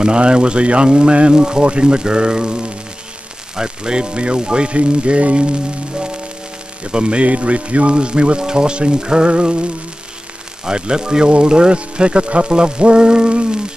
When I was a young man courting the girls, I played me a waiting game. If a maid refused me with tossing curls, I'd let the old earth take a couple of whirls,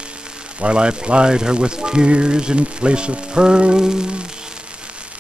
while I plied her with tears in place of pearls.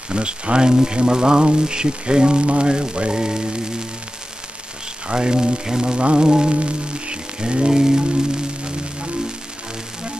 And as time came around, she came my way. As time came around, she came.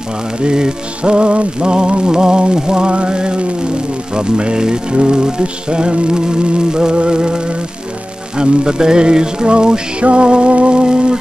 But it's a long, long while from May to December, and the days grow short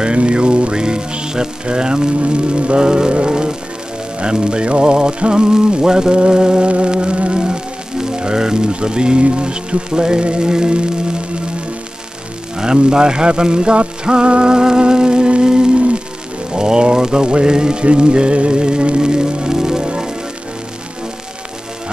when you reach September, and the autumn weather turns the leaves to flame, and I haven't got time for the waiting game.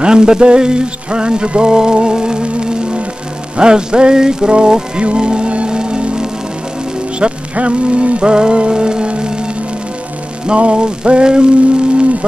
And the days turn to gold as they grow few. September, November,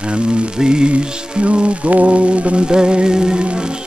and these few golden days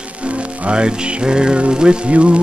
I'd share with you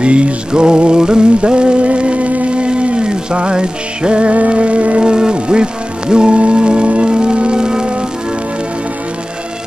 these golden days I'd share with you.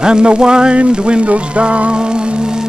And the wine dwindles down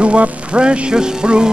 to a precious brew.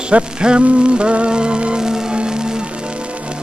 September,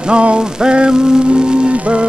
November,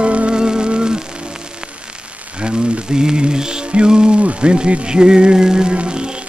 and these few vintage years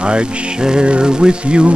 I'd share with you.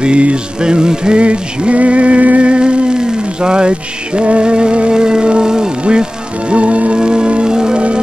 These vintage years I'd share with you